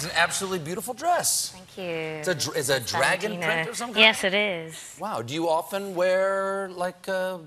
is an absolutely beautiful dress. Thank you. It's a, dr- is a dragon print of some kind? Yes, it is. Wow. Do you often wear like uh,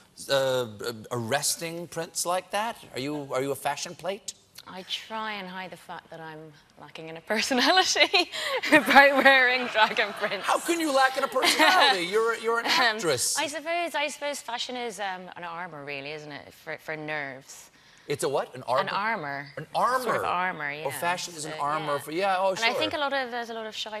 uh, arresting prints like that? Are you are you a fashion plate? I try and hide the fact that I'm lacking in a personality by wearing dragon prints. How can you lack in a personality? You're you're an Um, actress. I suppose I suppose fashion is um, an armor, really, isn't it, for, for nerves? It's a what? An armor. An armor. An armor. Sort of armor, yeah. Oh, fashion is an So, armor yeah. for yeah. Oh, sure. And I think a lot of there's a lot of shy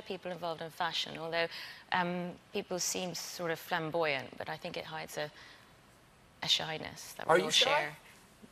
people involved in fashion, although um, people seem sort of flamboyant, but I think it hides a, a shyness that we Are all you shy? share.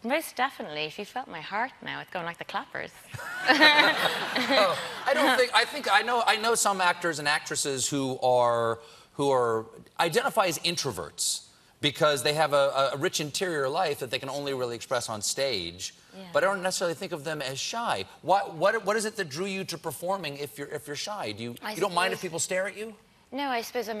Most definitely. If you felt my heart now, it's going like the clappers. Oh, I don't think. I think I know. I know some actors and actresses who are who are identify as introverts because they have a, a rich interior life that they can only really express on stage. Yeah. But I don't necessarily think of them as shy. What, what, what is it that drew you to performing if you're, if you're shy? Do you, I you don't mind if people stare at you? No, I suppose I'm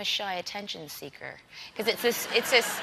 a shy attention seeker because it's this. It's this.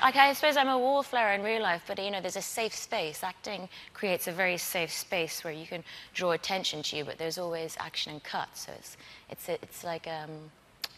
Like I suppose I'm a wallflower in real life, but you know, there's a safe space. Acting creates a very safe space where you can draw attention to you, but there's always action and cut. So it's it's a, it's like um,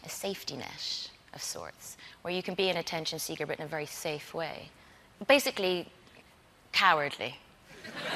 a safety net of sorts where you can be an attention seeker, but in a very safe way. Basically, cowardly.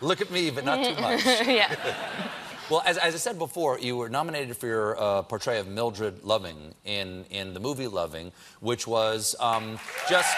Look at me, but not too much. yeah. Well, as, as I said before, you were nominated for your uh, portrayal of Mildred Loving in, in the movie Loving, which was um, just.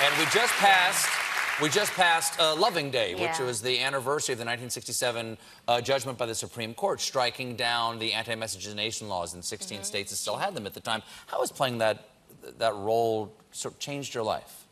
And we just passed. We just passed uh, Loving Day, which was the anniversary of the 1967 uh, judgment by the Supreme Court striking down the anti-miscegenation laws in 16 states that still had them at the time. How has playing that that role sort of changed your life,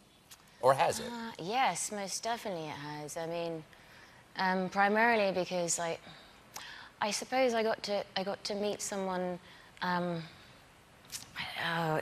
or has it? Uh, yes, most definitely it has. I mean, um, primarily because I, I suppose I got to I got to meet someone, um,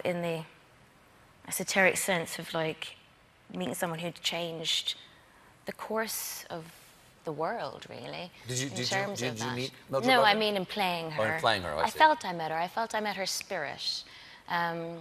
in the esoteric sense of like meeting someone who'd changed the course of the world, really. Did you- in did you- did you meet Mildred No, I mean in playing her. Oh, in playing her, I see. felt I met her. I felt I met her spirit. Um,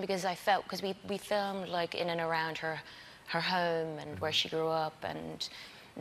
because I felt because we, we filmed like in and around her her home and Mm-hmm. where she grew up and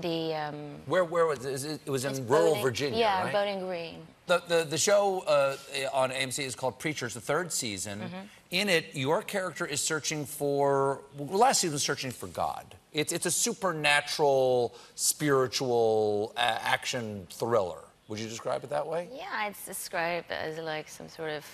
the um, Where where was it? Is it it was in rural Bowling- Virginia, Yeah, right? Bowling Green. The, the, the show uh, on AMC is called Preachers, the third season. Mm-hmm. In it, your character is searching for, well, last season was searching for God. It's, it's a supernatural, spiritual uh, action thriller. Would you describe it that way? Yeah, I'd describe it as like some sort of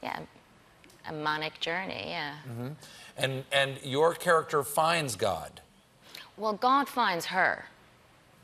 yeah, a manic journey. Yeah. Mm-hmm. And, and your character finds God. Well, God finds her.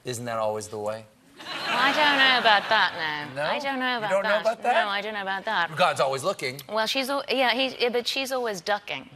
Isn't that always the way? Well, I don't know about that now. No? I don't know about You don't know that. about that? No, I don't know about that. God's always looking. Well, she's yeah, yeah, but she's always ducking.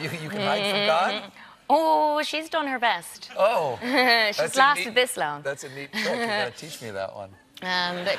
You, you can hide from God? Oh, she's done her best. Oh. she's lasted neat- this long. That's a neat trick. You gotta teach me that one. Um, but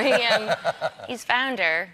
he, um, he's found her,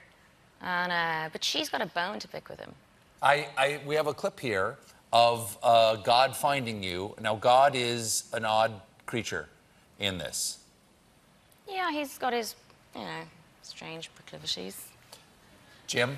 and, uh, but she's got a bone to pick with him. I, I, we have a clip here of uh, God finding you. Now, God is an odd creature in this. Yeah, he's got his, you know, strange proclivities. Jim,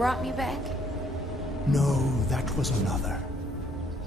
brought me back? No, that was another.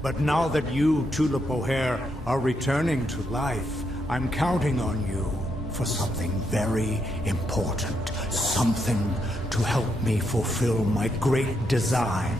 But now that you, Tulip O'Hare, are returning to life, I'm counting on you for something very important. Something to help me fulfill my great design.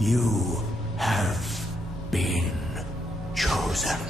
You have been chosen.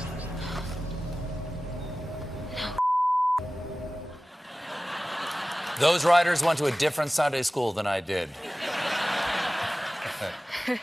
those writers went to a different Sunday school than I did.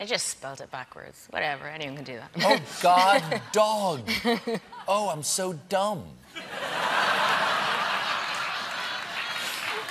I just spelled it backwards. Whatever, anyone can do that. Oh, God, dog. Oh, I'm so dumb.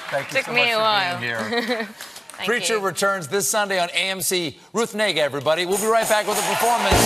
Thank you Took so me much a for while. being here. Preacher you. returns this Sunday on AMC. Ruth Negga, everybody. We'll be right back with a performance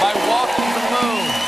by Walking the Moon.